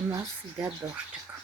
у нас йде дощик.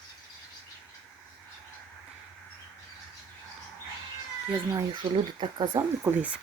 Я знаю, що люди так казали колись.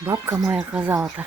Бабка моя казала так,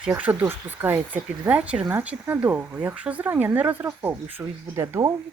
що якщо дощ спускається під вечір, значить надовго. Якщо зрання не розраховуй, що він буде довгий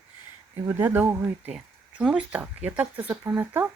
і буде довго йти. Чомусь так. Я так це запам'ятав.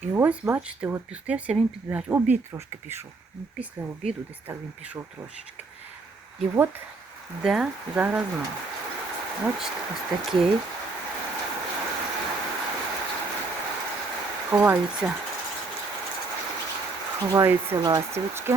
І ось, бачите, от пустився він під вечір. Обід трошки пішов. Після обіду десь так він пішов трошечки. І от де зараз нам. Бачите, ось такий. Ховаються. Ховаються ластівочки.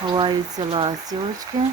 Ховаються ластівочки.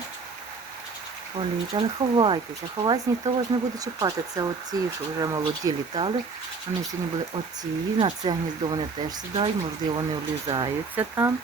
Політ, але ховайтеся, ховайтеся, ніхто вас не буде чіпати. Це оці, що вже молоді літали. Вони сьогодні були оці. На це гніздо вони теж сідають, можливо, вони влізаються там.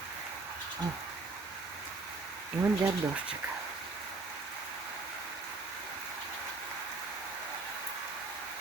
Він йде дощик.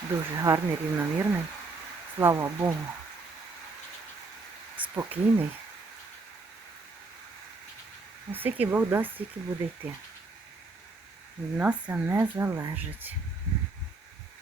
Дуже гарний, рівномірний. Слава Богу. Спокійний. Наскільки Бог дасть, стільки буде йти. Від нас це не залежить.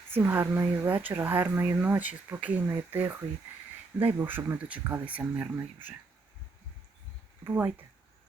Всім гарної вечора, гарної ночі, спокійної, тихої. Дай Бог, щоб ми дочекалися мирної вже. Бувайте!